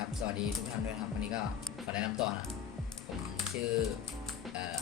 ครับ สวัสดีทุกท่านด้วยนะครับ วันนี้ก็ขอแนะนำตัวนะ ผมชื่อเอ่อ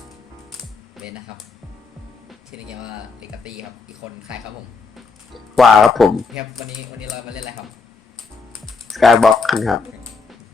เบนนะครับ ชื่อในเกมว่าลิกาตี้ครับ อีกคนใครครับผมว่าครับผมครับ วันนี้วันนี้เรามาเล่นอะไรครับสกายบ็อกครับ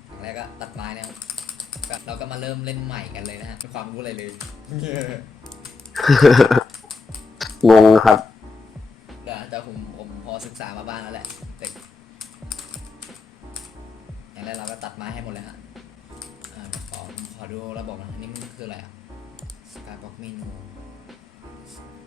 อย่างแรกก็ตัดไม้นะครับก็เราก็มาเริ่มเล่นใหม่กันเลยนะฮะไม่ความรู้อะไรเลย งงครับ เดี๋ยวแต่ผมผมพอศึกษามาบ้างแล้วแหละ แต่อย่างแรกเราก็ตัดไม้ให้หมดเลยฮะอ่าเดี๋ยวขอผมขอดูระบบนะอันนี้มันคืออะไรอะสกายบ็อกเมนู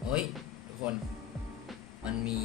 เฮ้ย ทุกคน มันมี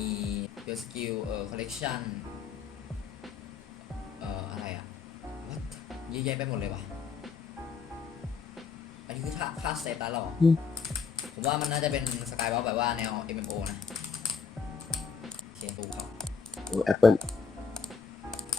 your skill เอ่อ collection เอ่ออะไรอะ What? เยอะแยะไปหมดเลยว่ะ อันนี้คือค่าค่าเซตแล้วหรออืมผมว่ามันน่าจะเป็นสกายบ็อกแบบว่าแนว MMO นะโอเคดูครับแอปเปิล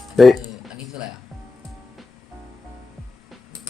อันเฮ้นี้ยคืออันนี้คืออะไรอะ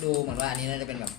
ดูเหมือนว่าอันนี้น่าจะเป็นแบบ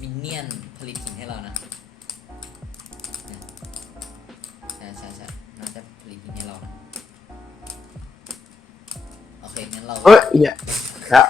มินเนี่ยนผลิตหินให้เรานะเนี่ยใช่ใช่ใช่น่าจะผลิตหินให้เรานะโอเคงั้นเราเอ้ยเหี้ยครับ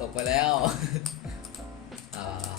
ตกไปแล้วอ่า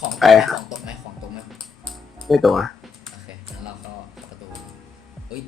ของตกไปไหมครับของตกไหมของตกไหมไม่ตัวโอเคงั้นเราก็เข้าประตูเอ้ย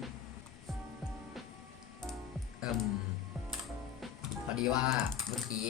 ดีว่าเมื่อกี้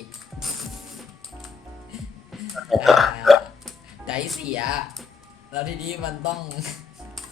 อ่าไดเสีย แล้วทีนี้มันต้อง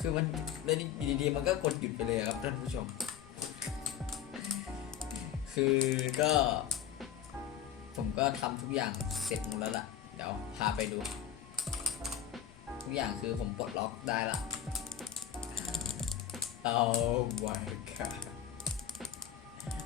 คือมันแล้วนี่ดีๆมันก็กดหยุดไปเลยครับท่านผู้ชม คือก็ ผมก็ทำทุกอย่างเสร็จหมดแล้วล่ะ เดี๋ยวพาไปดู ทุกอย่างคือผมปลดล็อกได้ละ Oh my god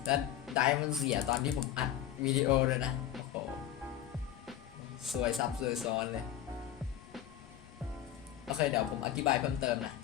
แล้วไดมันเสียตอนที่ผมอัดวิดีโอเลยนะ โอ้โห สวยซับสวยซ้อนเลย โอเค เดี๋ยวผมอธิบายเพิ่มเติมนะ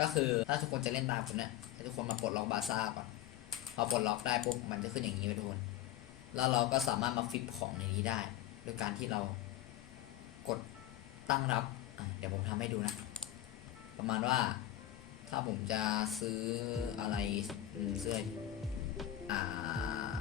ก็คือถ้าทุกคนจะเล่นตามผมเนี่ยให้ทุกคนมาปลดล็อกบาซ่าก่อน พอปลดล็อกได้ปุ๊บมันจะขึ้นอย่างนี้ไปทุกคน แล้วเราก็สามารถมาฟิปของในนี้ได้ โดยการที่เรากดตั้งรับ เดี๋ยวผมทำให้ดูนะ ประมาณว่าถ้าผมจะซื้ออะไรอืมซื้อ อ่า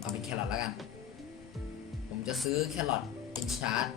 เอาเป็นแครอทแล้วกัน ผมจะซื้อแครอทเอนชาร์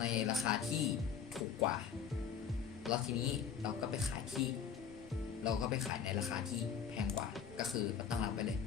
ในราคาที่ถูกกว่า แล้วทีนี้เราก็ไปขายที่ เราก็ไปขายในราคาที่แพงกว่า ก็คือตั้งรับไปเลย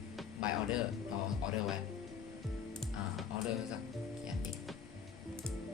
buy order เราออเดอร์ไว้ อ่า ออเดอร์ไว้สักกี่อันดี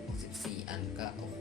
หกสิบสี่อันก็โอ้โห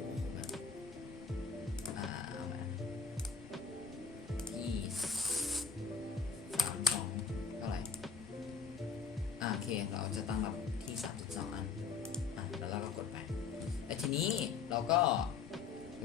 เราก็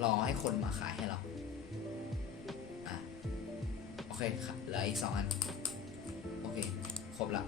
รอให้คนมาขายให้เรา อะ โอเคค่ะเหลืออีกสองอัน โอเค ครบละ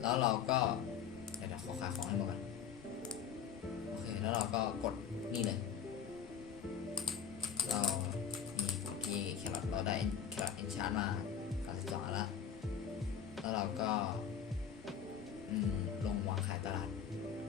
แล้วเราก็ เดี๋ยวขอขายของให้หมดก่อน โอเค แล้วเราก็กดนี่เลย เรานี่กดที่แครอทเราได้แครอทเอนชาร์มา92อันละ แล้วเราก็ลงวางขายตลาด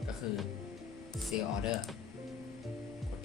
ก็คือ sale order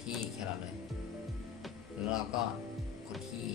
ที่แครอทเลย แล้วเราก็กดที่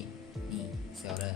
นี่ sale order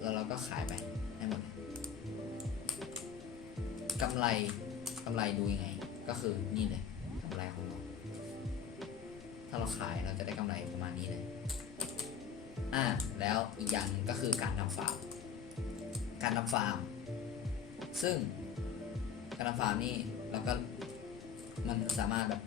แล้วเราก็ขายไปให้หมดกำไรกำไรดูยังไง ก็คือนี่เลยกำไรของเรา ถ้าเราขายเราจะได้กำไรประมาณนี้เลย อ่า แล้วอีกอย่างหนึ่งก็คือการทำฟาร์ม การทำฟาร์ม ซึ่งการทำฟาร์มนี่เราก็มันสามารถแบบ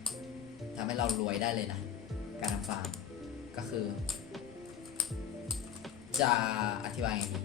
ทำให้เรารวยได้เลยนะ การทำฟาร์มก็คือ จะอธิบายยังไงดี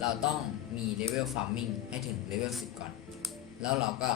เราต้องมีเลเวลฟาร์มิงให้ถึงเลเวล10 ก่อน แล้วเราก็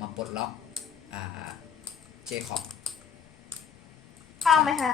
มาปลดล็อกอ่าเจคอบเข้าไหมคะ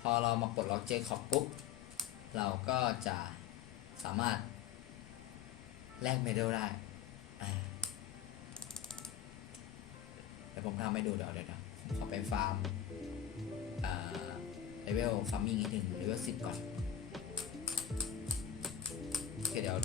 พอเรามาปลดล็อกเจคอบปุ๊บ เราก็จะสามารถแลกเมดัลได้อ่าเดี๋ ยวผมทำให้ดูเดี๋ยวเดี๋ยวเขอไปฟาร์มเลเวลฟาร์มิงให้ถึงเลเวล10ก่อนโอเคเดี๋ยว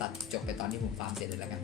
ตัดจบไปตอนที่ผมฟาร์มเสร็จเลยแล้วกัน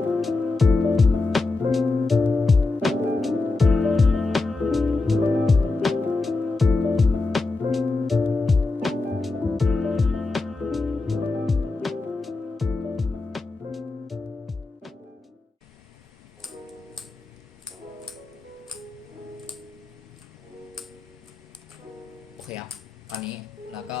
ครับตอนนี้เราก็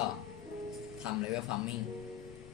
ทำเลเวลฟาร์มมิ่ง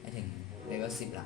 ให้ถึงเลเวลสิบละ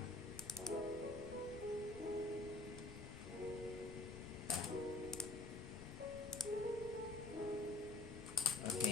โอเค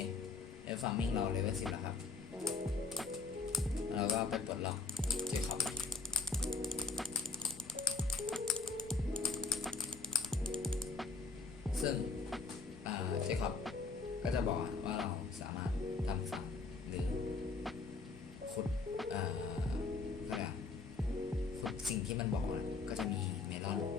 เลเวลฟาร์มมิ่งเราเลเวลสิบแล้วครับ เราก็ไปปลดล็อกเจคอบ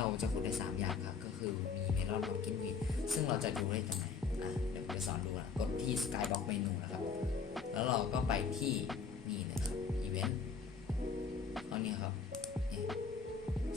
เราจะขุดได้ 3 อย่างครับ ก็คือมีเมลอนพัมกินวีดซึ่งเราจะดูได้ตรงไหนอะเดี๋ยวผมจะสอนดูนะกดที่ Skybox เมนูนะครับ แล้วเราก็ไปที่นี่เลยครับอีเวนต์เอานี้ครับ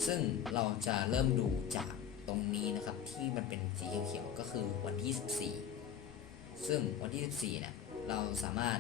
ซึ่งเราจะเริ่มดูจากตรงนี้นะครับ ที่มันเป็นสีเขียวๆก็คือวันที่ 14 ซึ่งวันที่ 14เนี่ยเราสามารถ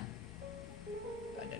เเ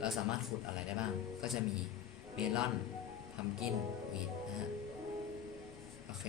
เราสามารถขุดอะไรได้บ้าง ก็จะมีเมลอนพัมกินวีด อเค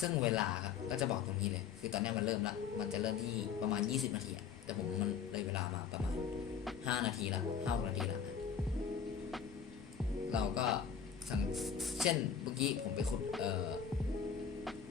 ซึ่งเวลาครับก็จะบอกตรงนี้เลย คือตอนนี้มันเริ่มละมันจะเริ่มที่ประมาณ 20 นาทีแต่ผมมันเลยเวลามาประมาณ 5 นาทีละ5นาทีละเราก็สังเช่นเมื่อกี้ผมไปขุดเอ่อ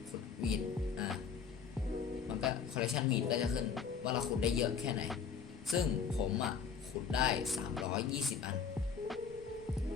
ขุดวีดอ่ามันก็คอลเลคชันวีดก็จะขึ้น ว่าเราขุดได้เยอะแค่ไหน ซึ่งผมอะขุดได้ 320 อัน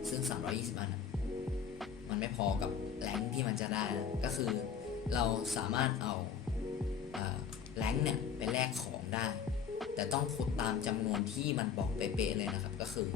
ซึ่ง 320 อันอะมันไม่พอกับ แรงที่มันจะได้นะก็คือเราสามารถเอาเอ่อแรงเนี่ยไปแลกของได้ แต่ต้องขุดตามจำนวนที่มันบอกเป๊ะๆเลยนะครับ ก็คือ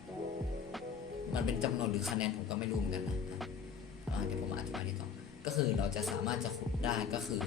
800 มันเป็นจำนวนหรือคะแนนผมก็ไม่รู้เหมือนกันนะเดี๋ยวผมอธิบายทีต่อก็คือเราจะสามารถจะขุดได้ก็คือ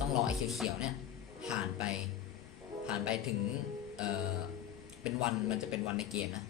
ต้องรอไอ้เขียวๆเนี่ยผ่านไปผ่านไปถึงเเป็นวันมันจะเป็นวันในเกมนะ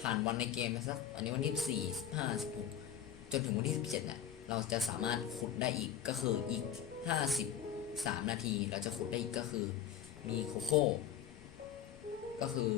ผ่านวันในเกมไปสักอันนี้วันที่สี่สิบห้าสิบหก จนถึงวันที่สิบเจ็ดนี่ยเราจะสามารถขุดได้อีกก็คืออีกห้าสิบสามนาที เราจะขุดได้อีกก็คือมีโคโค่ก็คือ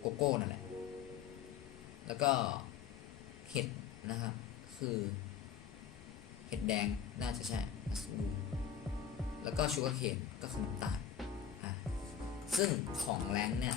โกโก้นั่นแหละ แล้วก็เห็ดนะครับคือเห็ดแดงน่าจะใช่แล้วก็ชูการ์เคนก็คือน้ำตาลอะซึ่งของแรงเนี่ย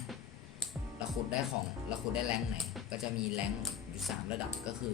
เราขุดได้ของเราขุดได้แรงไหน ก็จะมีแรงอยู่ 3 ระดับก็คือ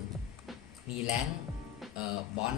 มีแรงเอ่อบอน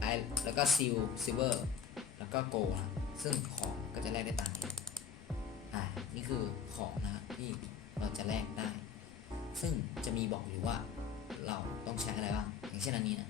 ไอแล้วก็ซิลซิเวอร์แล้วก็โกนะซึ่งของก็จะแลกได้ตามนี้อ่านี่คือของนะที่เราจะแลกได้ ซึ่งจะมีบอกอยู่ว่าเราต้องใช้อะไรบ้างอย่างเช่นอันนี้นะ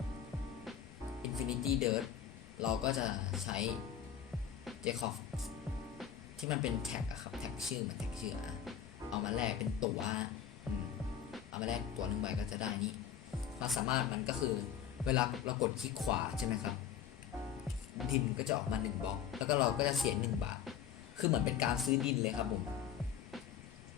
Infinity Dirt เราก็จะใช้ j a c o b ที่มันเป็นแท็กอะครับ แท็กชื่อเหมือนแท็กชื่ออะเอามาแลกเป็นตัวเอามาแลกตัวหนึ่งใบก็จะได้นี่ ความสามารถมันก็คือเวลาเรากดคลิกขวาใช่ไหมครับดินก็จะออกมาหนึ่งบล็อก แล้วก็เราก็จะเสียหนึ่งบาท คือเหมือนเป็นการซื้อดินเลยครับผม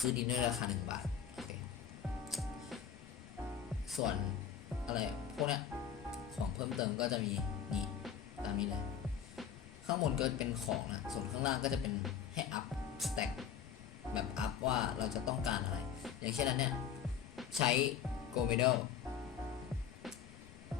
ซื้อดินด้วยราคาหนึ่งบาทโอเคส่วนอะไรพวกเนี้ยของเพิ่มเติมก็จะมีนี่ตามนี้เลยข้างบนก็เป็นของนะส่วนข้างล่างก็จะเป็นให้อัพสแต็กแบบอัพว่าเราจะต้องการอะไร อย่างเช่นนั้นเนี่ยใช้ โกเมดล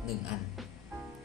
หนึ่งอัน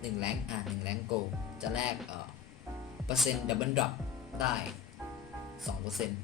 หนึ่งแรงอ่าหนึ่งแรงโก จะแลกเอ่อเปอร์เซ็นต์ดับเบิลดรอปได้สองเปอร์เซ็นต์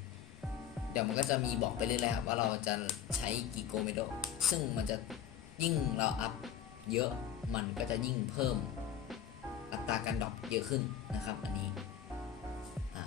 เดี๋ยวมันก็จะมีบอกไปเรื่อยๆครับว่าเราจะใช้กี่โกเมดลซึ่งมันจะยิ่งเราอัพเยอะมันก็จะยิ่งเพิ่มอัตราการดรอปเยอะขึ้นนะครับ อันนี้อ่า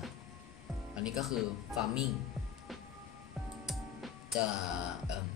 อันนี้ก็คือ farming จะเอิ่ม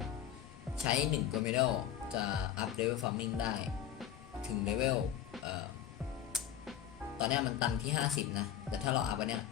ใช้1 g o m e d a l จะอัพ level farming ได้ ถึง level เอ่อตอนนี้มันตันที่ 50 นะ แต่ถ้าเราอัพอันเนี้ย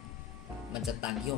มันจะตันที่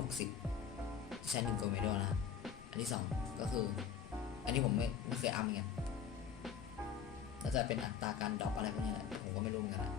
60 ใช้1 g o m e d a l นะ อันที่ 2 ก็คือ อันนี้ผมไม่ไม่เคยอัพเหมือนกันก็จะเป็นอัตราการดรอปอะไรพวกนี้แหละผมก็ไม่รู้เหมือนกันนะ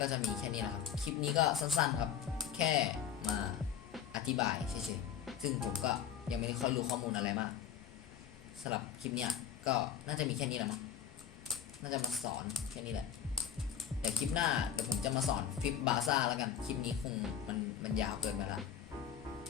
ก็จะมีแค่นี้นะครับ คลิปนี้ก็สั้นๆครับ แค่มาอธิบายเฉยๆ ซึ่งผมก็ยังไม่ได้ค่อยรู้ข้อมูลอะไรมาก สำหรับคลิปเนี้ยก็น่าจะมีแค่นี้แหละมั้งน่าจะมาสอนแค่นี้แหละเดี๋ยวคลิปหน้าเดี๋ยวผมจะมาสอนฟิปบาซ่าแล้วกันคลิปนี้คงมันมันยาวเกินไปละ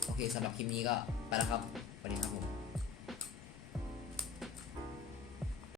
โอเคสำหรับคลิปนี้ก็ไปแล้วครับสวัสดีครับผม